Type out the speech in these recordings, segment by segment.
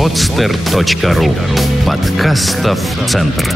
podster.ru Подкастов Центр.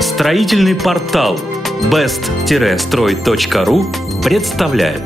Строительный портал best-строй.ру представляет.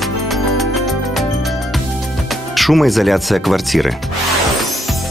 Шумоизоляция квартиры –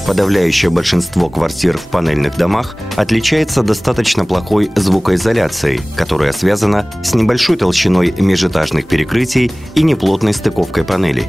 Подавляющее большинство квартир в панельных домах отличается достаточно плохой звукоизоляцией, которая связана с небольшой толщиной межэтажных перекрытий и неплотной стыковкой панелей.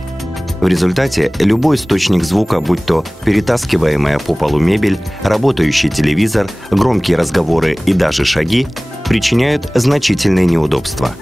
В результате любой источник звука, будь то перетаскиваемая по полу мебель, работающий телевизор, громкие разговоры и даже шаги, причиняют значительные неудобства.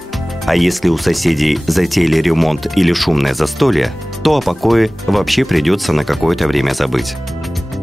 А если у соседей затеяли ремонт или шумное застолье, то о покое вообще придется на какое-то время забыть.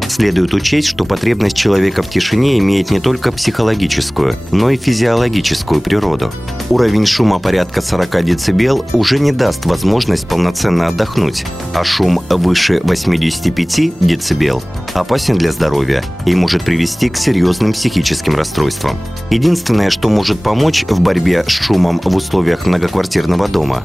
Следует учесть, что потребность человека в тишине имеет не только психологическую, но и физиологическую природу. Уровень шума порядка 40 дБ уже не даст возможность полноценно отдохнуть, а шум выше 85 дБ опасен для здоровья и может привести к серьезным психическим расстройствам. Единственное, что может помочь в борьбе с шумом в условиях многоквартирного дома,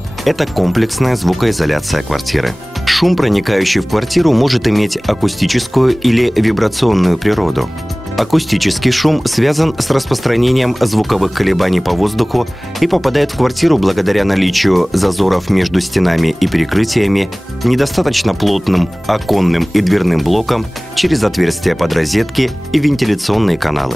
это комплексная звукоизоляция квартиры. Шум, проникающий в квартиру, может иметь акустическую или вибрационную природу. Акустический шум связан с распространением звуковых колебаний по воздуху и попадает в квартиру благодаря наличию зазоров между стенами и перекрытиями, недостаточно плотным оконным и дверным блоком через отверстия под розетки и вентиляционные каналы.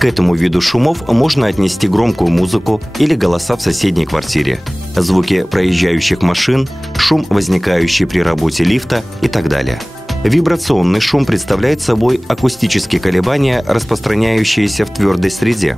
К этому виду шумов можно отнести громкую музыку или голоса в соседней квартире, звуки проезжающих машин, шум, возникающий при работе лифта и так далее. Вибрационный шум представляет собой акустические колебания, распространяющиеся в твердой среде.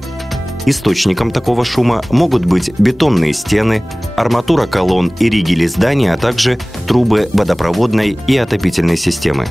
Источником такого шума могут быть бетонные стены, арматура колонн и ригели здания, а также трубы водопроводной и отопительной системы.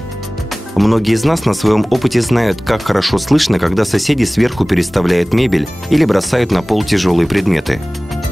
Многие из нас на своем опыте знают, как хорошо слышно, когда соседи сверху переставляют мебель или бросают на пол тяжелые предметы –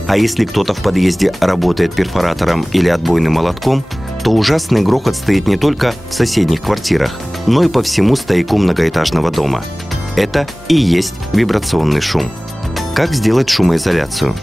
а если кто-то в подъезде работает перфоратором или отбойным молотком, то ужасный грохот стоит не только в соседних квартирах, но и по всему стояку многоэтажного дома. Это и есть вибрационный шум. Как сделать шумоизоляцию?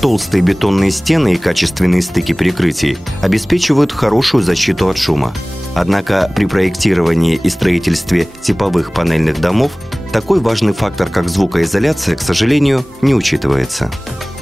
Толстые бетонные стены и качественные стыки перекрытий обеспечивают хорошую защиту от шума. Однако при проектировании и строительстве типовых панельных домов такой важный фактор, как звукоизоляция, к сожалению, не учитывается.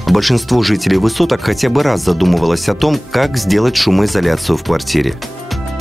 Большинство жителей высоток хотя бы раз задумывалось о том, как сделать шумоизоляцию в квартире.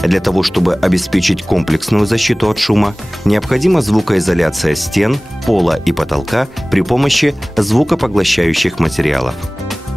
Для того, чтобы обеспечить комплексную защиту от шума, необходима звукоизоляция стен, пола и потолка при помощи звукопоглощающих материалов.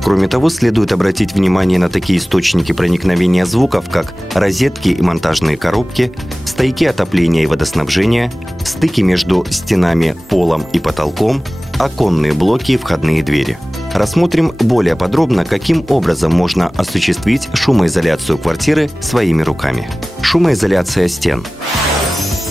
Кроме того, следует обратить внимание на такие источники проникновения звуков, как розетки и монтажные коробки, стойки отопления и водоснабжения, стыки между стенами, полом и потолком, оконные блоки и входные двери. Рассмотрим более подробно, каким образом можно осуществить шумоизоляцию квартиры своими руками. Шумоизоляция стен.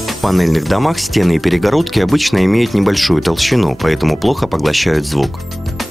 В панельных домах стены и перегородки обычно имеют небольшую толщину, поэтому плохо поглощают звук.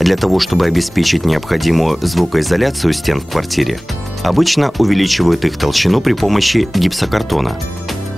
Для того, чтобы обеспечить необходимую звукоизоляцию стен в квартире, обычно увеличивают их толщину при помощи гипсокартона –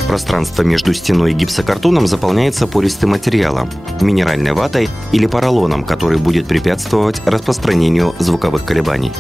Пространство между стеной и гипсокартоном заполняется пористым материалом – минеральной ватой или поролоном, который будет препятствовать распространению звуковых колебаний.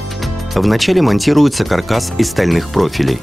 Вначале монтируется каркас из стальных профилей.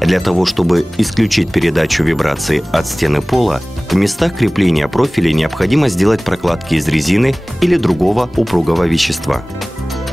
Для того, чтобы исключить передачу вибраций от стены пола, в местах крепления профилей необходимо сделать прокладки из резины или другого упругого вещества.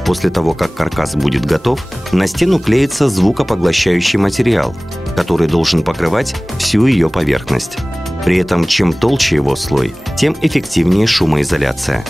После того, как каркас будет готов, на стену клеится звукопоглощающий материал, который должен покрывать всю ее поверхность. При этом чем толще его слой, тем эффективнее шумоизоляция.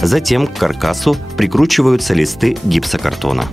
Затем к каркасу прикручиваются листы гипсокартона.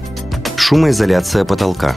Шумоизоляция потолка.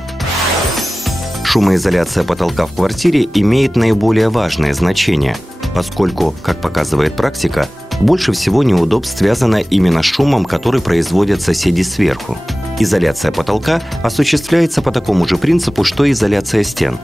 Шумоизоляция потолка в квартире имеет наиболее важное значение, поскольку, как показывает практика, больше всего неудобств связано именно с шумом, который производят соседи сверху. Изоляция потолка осуществляется по такому же принципу, что и изоляция стен.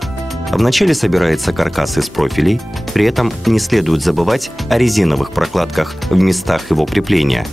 Вначале собирается каркас из профилей, при этом не следует забывать о резиновых прокладках в местах его крепления.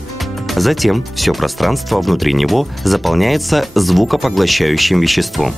Затем все пространство внутри него заполняется звукопоглощающим веществом.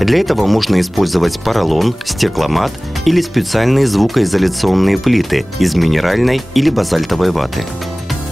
Для этого можно использовать поролон, стекломат или специальные звукоизоляционные плиты из минеральной или базальтовой ваты.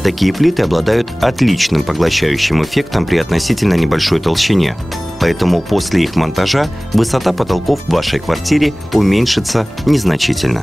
Такие плиты обладают отличным поглощающим эффектом при относительно небольшой толщине, Поэтому после их монтажа высота потолков в вашей квартире уменьшится незначительно.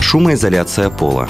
Шумоизоляция пола.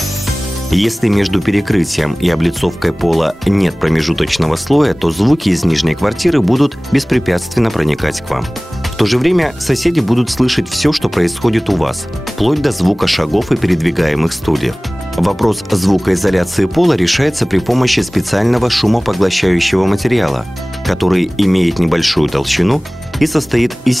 Если между перекрытием и облицовкой пола нет промежуточного слоя, то звуки из нижней квартиры будут беспрепятственно проникать к вам. В то же время соседи будут слышать все, что происходит у вас, вплоть до звука шагов и передвигаемых стульев. Вопрос звукоизоляции пола решается при помощи специального шумопоглощающего материала, который имеет небольшую толщину и состоит из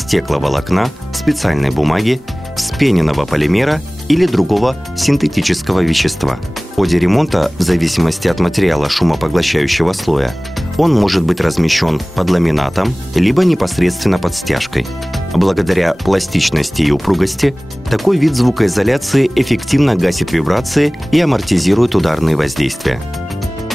стекловолокна, специальной бумаги, вспененного полимера или другого синтетического вещества. Ходе ремонта, в зависимости от материала шумопоглощающего слоя, он может быть размещен под ламинатом, либо непосредственно под стяжкой. Благодаря пластичности и упругости, такой вид звукоизоляции эффективно гасит вибрации и амортизирует ударные воздействия.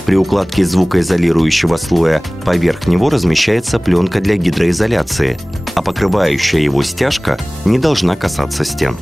При укладке звукоизолирующего слоя поверх него размещается пленка для гидроизоляции, а покрывающая его стяжка не должна касаться стен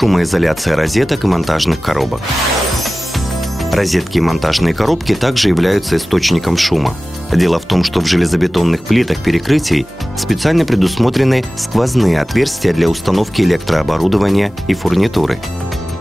шумоизоляция розеток и монтажных коробок. Розетки и монтажные коробки также являются источником шума. Дело в том, что в железобетонных плитах перекрытий специально предусмотрены сквозные отверстия для установки электрооборудования и фурнитуры.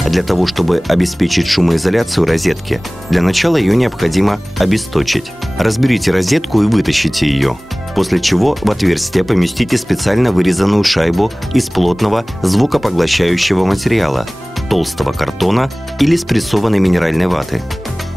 Для того, чтобы обеспечить шумоизоляцию розетки, для начала ее необходимо обесточить. Разберите розетку и вытащите ее после чего в отверстие поместите специально вырезанную шайбу из плотного звукопоглощающего материала, толстого картона или спрессованной минеральной ваты.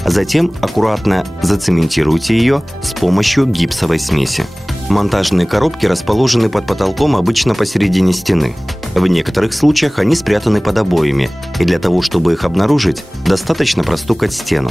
Затем аккуратно зацементируйте ее с помощью гипсовой смеси. Монтажные коробки расположены под потолком обычно посередине стены. В некоторых случаях они спрятаны под обоями, и для того, чтобы их обнаружить, достаточно простукать стену.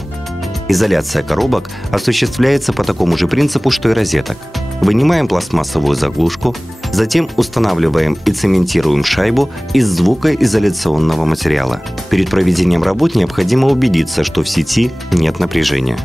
Изоляция коробок осуществляется по такому же принципу, что и розеток. Вынимаем пластмассовую заглушку, затем устанавливаем и цементируем шайбу из звукоизоляционного материала. Перед проведением работ необходимо убедиться, что в сети нет напряжения.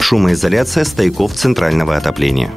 Шумоизоляция стояков центрального отопления.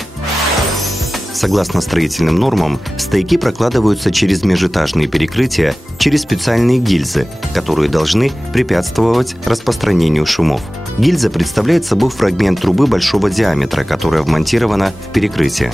Согласно строительным нормам, стояки прокладываются через межэтажные перекрытия через специальные гильзы, которые должны препятствовать распространению шумов – Гильза представляет собой фрагмент трубы большого диаметра, которая вмонтирована в перекрытие.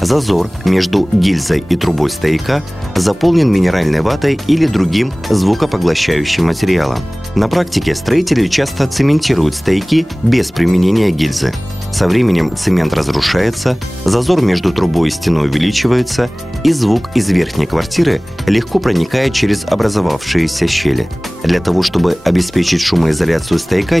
Зазор между гильзой и трубой стояка заполнен минеральной ватой или другим звукопоглощающим материалом. На практике строители часто цементируют стояки без применения гильзы. Со временем цемент разрушается, зазор между трубой и стеной увеличивается, и звук из верхней квартиры легко проникает через образовавшиеся щели. Для того, чтобы обеспечить шумоизоляцию стояка,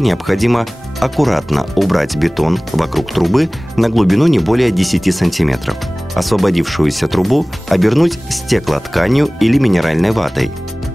необходимо аккуратно убрать бетон вокруг трубы на глубину не более 10 сантиметров. Освободившуюся трубу обернуть стеклотканью или минеральной ватой,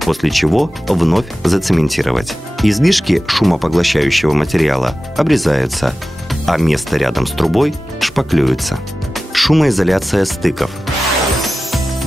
после чего вновь зацементировать. Излишки шумопоглощающего материала обрезаются, а место рядом с трубой шпаклюется. Шумоизоляция стыков –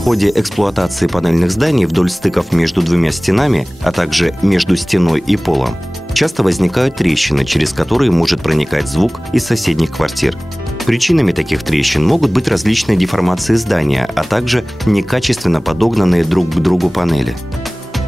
в ходе эксплуатации панельных зданий вдоль стыков между двумя стенами, а также между стеной и полом, часто возникают трещины, через которые может проникать звук из соседних квартир. Причинами таких трещин могут быть различные деформации здания, а также некачественно подогнанные друг к другу панели.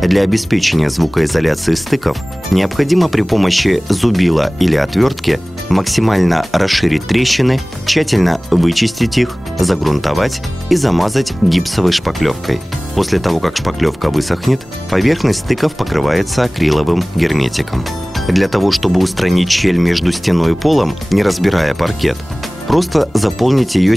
Для обеспечения звукоизоляции стыков необходимо при помощи зубила или отвертки максимально расширить трещины, тщательно вычистить их, загрунтовать и замазать гипсовой шпаклевкой. После того, как шпаклевка высохнет, поверхность стыков покрывается акриловым герметиком. Для того, чтобы устранить щель между стеной и полом, не разбирая паркет, просто заполните ее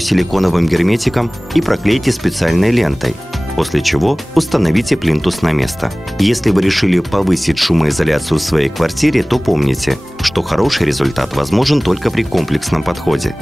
силиконовым герметиком и проклейте специальной лентой – после чего установите плинтус на место. Если вы решили повысить шумоизоляцию в своей квартире, то помните, что хороший результат возможен только при комплексном подходе.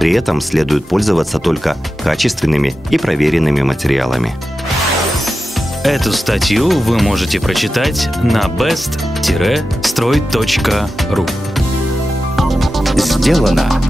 При этом следует пользоваться только качественными и проверенными материалами. Эту статью вы можете прочитать на best-строй.ру Сделано